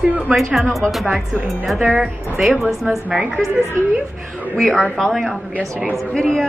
to my channel. Welcome back to another day of Lyssmas Merry Christmas Eve. We are following off of yesterday's video.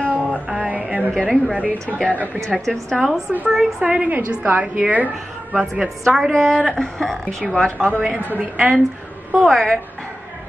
I am getting ready to get a protective style. Super exciting. I just got here. About to get started. Make sure you watch all the way until the end for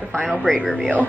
the final braid reveal.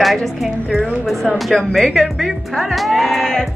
Guy just came through with some Jamaican beef patties.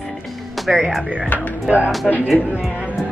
Very happy right now.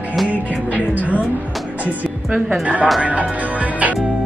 Okay, cameraman Tom. This is the spot right now.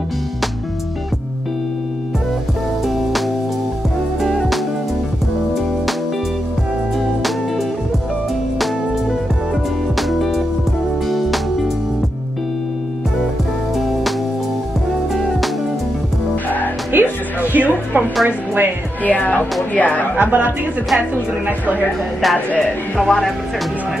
From first glance. Yeah, yeah. But I think it's the tattoos and the nice little haircut. That's it. I don't know why that would turn me on.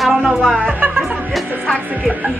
I don't know why. It's, it's the toxic in me.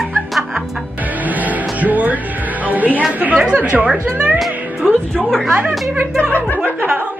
George. Oh, we have to go. There's a George in there? Who's George? I don't even know. what the hell?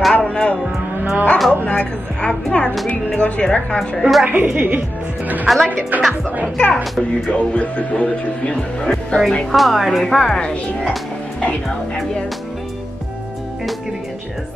I don't know. I don't know. I hope not, because we don't have to renegotiate our contract. Right. I like it. Picasso. So you go with the girl that you're feeling, right? Party, party, party. You know, yes. It's getting inches.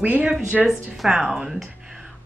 we have just found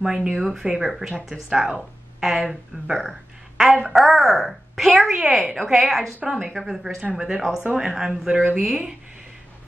my new favorite protective style ever. Ever. Period. Okay, I just put on makeup for the first time with it also, and I'm literally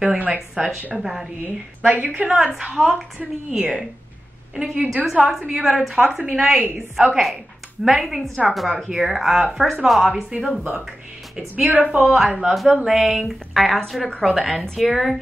feeling like such a baddie. Like, you cannot talk to me. And if you do talk to me, you better talk to me nice. Okay, many things to talk about here. Uh, first of all, obviously the look. It's beautiful, I love the length. I asked her to curl the ends here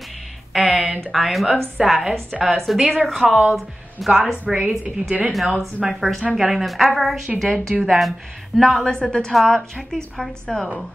and I'm obsessed. Uh, so these are called goddess braids. If you didn't know, this is my first time getting them ever. She did do them knotless at the top. Check these parts though.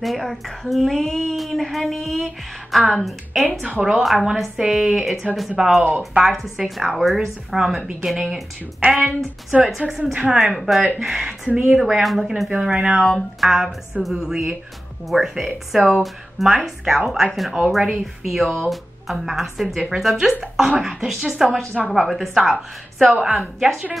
They are clean, honey. Um, in total, I wanna say it took us about five to six hours from beginning to end. So it took some time, but to me, the way I'm looking and feeling right now, absolutely worth it. So my scalp, I can already feel a massive difference I'm just, oh my God, there's just so much to talk about with this style. So um, yesterday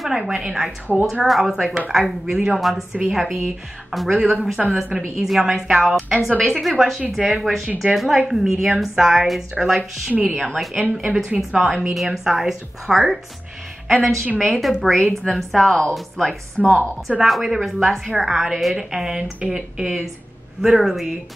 when I went in, I told her, I was like, look, I really don't want this to be heavy. I'm really looking for something that's gonna be easy on my scalp. And so basically what she did was she did like medium sized or like medium, like in, in between small and medium sized parts and then she made the braids themselves like small so that way there was less hair added and it is literally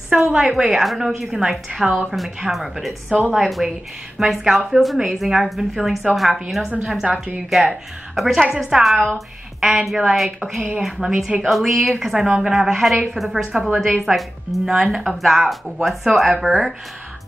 so lightweight. I don't know if you can like tell from the camera, but it's so lightweight. My scalp feels amazing. I've been feeling so happy. You know, sometimes after you get a protective style and you're like, okay, let me take a leave because I know I'm gonna have a headache for the first couple of days. Like none of that whatsoever.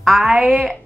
I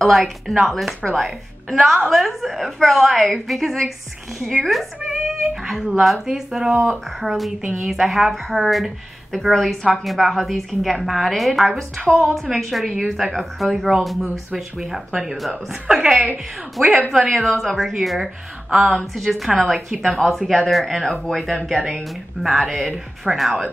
like knotless for life. Knotless for life because excuse me? I love these little curly thingies. I have heard the girlies talking about how these can get matted. I was told to make sure to use like a curly girl mousse, which we have plenty of those, okay? We have plenty of those over here um, to just kind of like keep them all together and avoid them getting matted for now at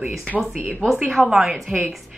least. We'll see. We'll see how long it takes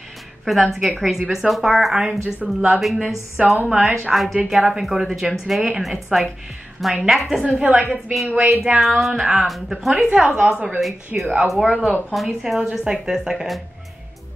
for them to get crazy. But so far, I'm just loving this so much. I did get up and go to the gym today and it's like my neck doesn't feel like it's being weighed down. Um, the ponytail is also really cute. I wore a little ponytail just like this, like a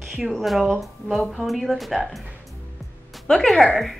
cute little low pony. Look at that. Look at her.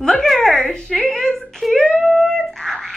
Look at her. She is cute. Oh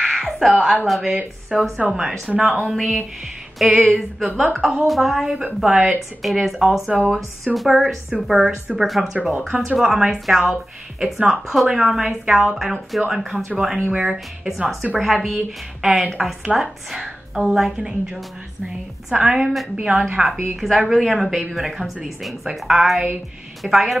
so I love it so, so much. So not only is the look a whole vibe, but it is also super, super, super comfortable. Comfortable on my scalp. It's not pulling on my scalp. I don't feel uncomfortable anywhere. It's not super heavy. And I slept like an angel last night. So I'm beyond happy because I really am a baby when it comes to these things. Like I, if I get a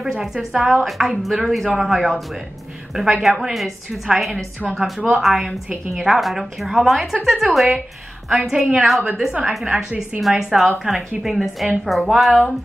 protective style, like I literally don't know how y'all do it. But if I get one and it's too tight and it's too uncomfortable, I am taking it out. I don't care how long it took to do it. I'm taking it out, but this one I can actually see myself kind of keeping this in for a while.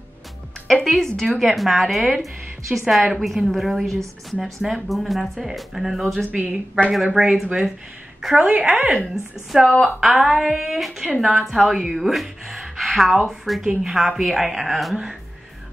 If these do get matted, she said we can literally just snip, snip, boom, and that's it. And then they'll just be regular braids with curly ends. So I cannot tell you how freaking happy I am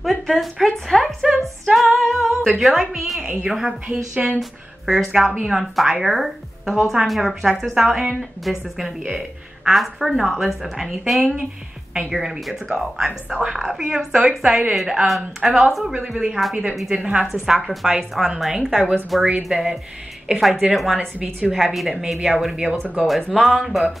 with this protective style. So if you're like me and you don't have patience for your scalp being on fire the whole time you have a protective style in, this is gonna be it. Ask for knotless of anything and you're gonna be good to go. I'm so happy, I'm so excited. Um, I'm also really, really happy that we didn't have to sacrifice on length. I was worried that if I didn't want it to be too heavy that maybe I wouldn't be able to go as long, but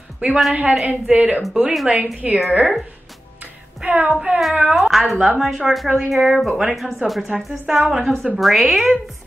we went ahead and did booty length here. Pow, pow. I love my short curly hair, but when it comes to a protective style, when it comes to braids,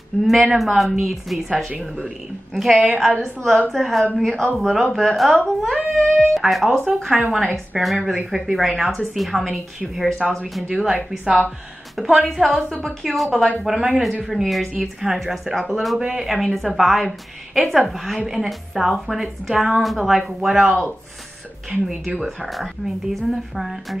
minimum needs to be touching the booty, okay? I just love to have me a little bit of length. I also kind of want to experiment really quickly right now to see how many cute hairstyles we can do. Like we saw the ponytail is super cute, but like what am I gonna do for New Year's Eve to kind of dress it up a little bit? I mean, it's a vibe. It's a vibe in itself when it's down, but like what else? Can we do with her? I mean, these in the front are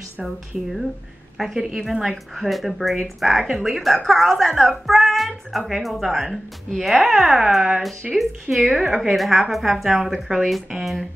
so cute. I could even like put the braids back and leave the curls in the front. Okay, hold on. Yeah, she's cute. Okay, the half up, half down with the curlies in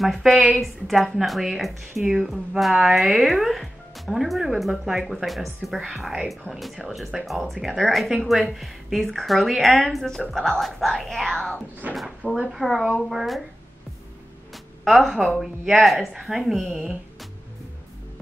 my face. Definitely a cute vibe. I wonder what it would look like with like a super high ponytail, just like all together. I think with these curly ends, it's just gonna look so cute. Just flip her over. Oh, yes, honey.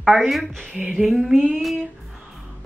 Are you kidding me? I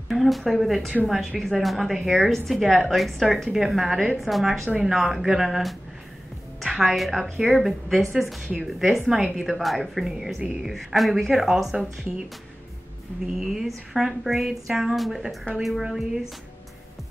don't want to play with it too much because I don't want the hairs to get, like, start to get matted. So I'm actually not gonna tie it up here, but this is cute. This might be the vibe for New Year's Eve. I mean, we could also keep these front braids down with the curly whirlies.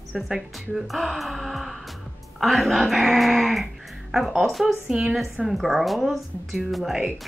So it's like two, I love her. I've also seen some girls do like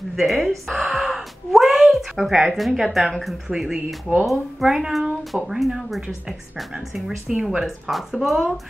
this. Wait! Okay, I didn't get them completely equal right now, but right now we're just experimenting. We're seeing what is possible,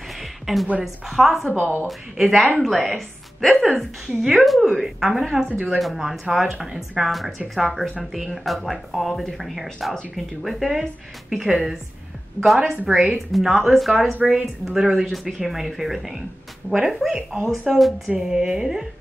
and what is possible is endless. This is cute. I'm gonna have to do like a montage on Instagram or TikTok or something of like all the different hairstyles you can do with this because goddess braids, knotless goddess braids, literally just became my new favorite thing. What if we also did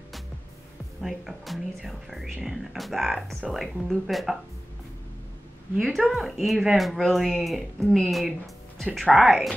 like a ponytail version of that? So like loop it up. You don't even really need to try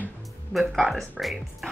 with goddess braids.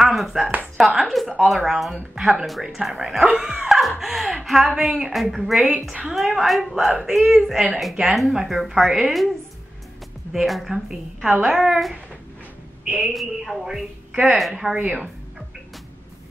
I'm obsessed. So I'm just all around having a great time right now. having a great time. I love these. And again, my favorite part is they are comfy. Hello. Hey, how are you? Good, how are you?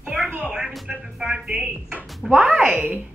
Horrible, I haven't slept in five days. Why?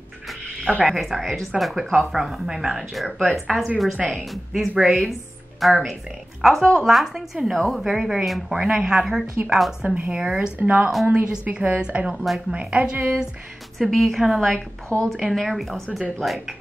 Okay, okay, sorry. I just got a quick call from my manager. But as we were saying, these braids are amazing. Also, last thing to note, very, very important, I had her keep out some hairs, not only just because I don't like my edges to be kind of like pulled in there, we also did like,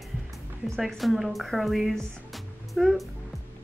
there's like some little curlies. Oop.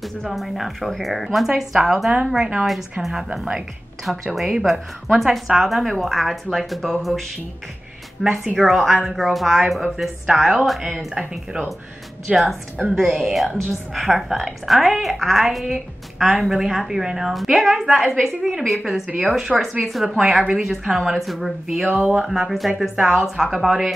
This is all my natural hair. Once I style them, right now I just kind of have them like tucked away, but once I style them, it will add to like the boho chic, messy girl, island girl vibe of this style, and I think it'll just be just perfect. I i i'm really happy right now. But yeah guys that is basically gonna be it for this video. Short sweet to the point. I really just kind of wanted to reveal my perspective style talk about it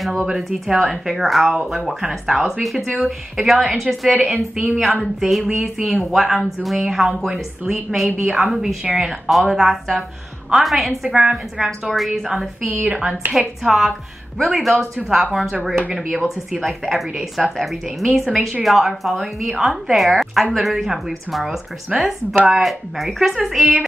in a little bit of detail and figure out like what kind of styles we could do. If y'all are interested in seeing me on the daily seeing what i'm doing how i'm going to sleep maybe i'm gonna be sharing all of that stuff on my Instagram, Instagram stories, on the feed, on TikTok. Really those two platforms are where you're gonna be able to see like the everyday stuff, the everyday me. So make sure y'all are following me on there. I literally can't believe tomorrow is Christmas, but Merry Christmas Eve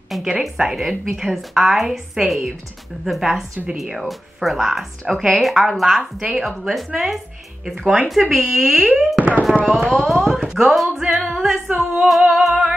and get excited because I saved the best video for last, okay? Our last day of Lyssmas is going to be, roll, Golden List Awards.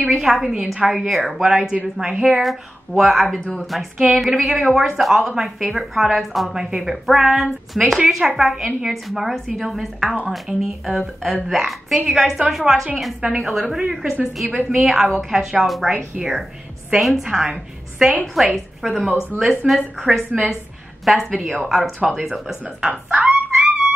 Be recapping the entire year, what I did with my hair, what I've been doing with my skin. We're gonna be giving awards to all of my favorite products, all of my favorite brands. So make sure you check back in here tomorrow so you don't miss out on any of, that. Thank you guys so much for watching and spending a little bit of your Christmas Eve with me. I will catch y'all right here, same time, same place for the most Lyssmas Christmas best video out of 12 days of Lyssmas. I'm sorry.